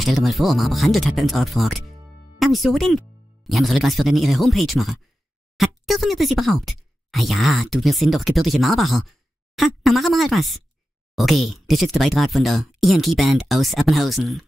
Na, stell dir mal vor, Marber Handelt hat bei uns auch gefragt. Ja, wieso denn? Ja, man soll etwas für denn ihre Homepage machen. Ha, dürfen wir das überhaupt? Ah ja, du, wir sind doch gebürtige Marbacher. Ha, dann machen wir halt was. Okay, das ist jetzt der Beitrag von der Ian Key Band aus Eppenhausen.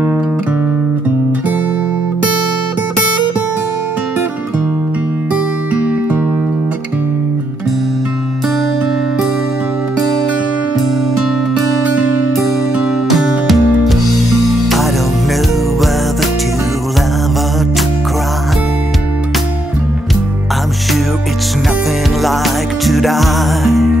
It's nothing like to die.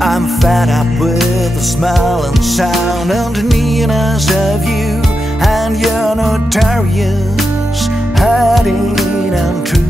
I'm fed up with the smell and sound and the nearness of you and your notorious hiding untrue.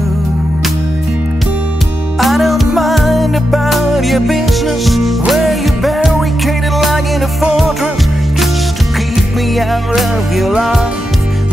I don't mind about your business where you barricaded like in a fortress just to keep me out of your life.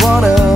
What an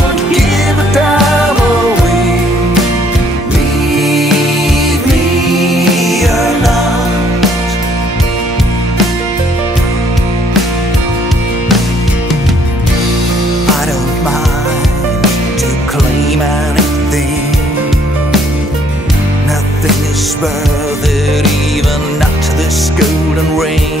It, even not this golden rain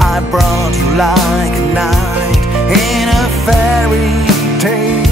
I brought you like a knight in a fairy tale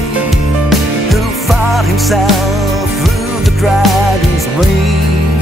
who fought himself through the dragon's wing.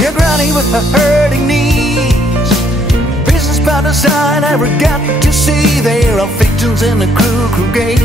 Your granny with her hurting knees, business partners I never got to see. They are victims in a cruel, cruel game,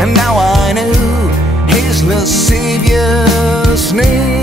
and now I know his lascivious listening.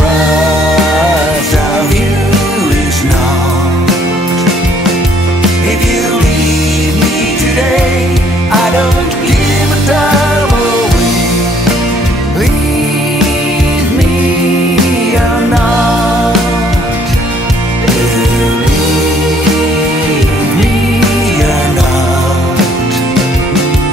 Run.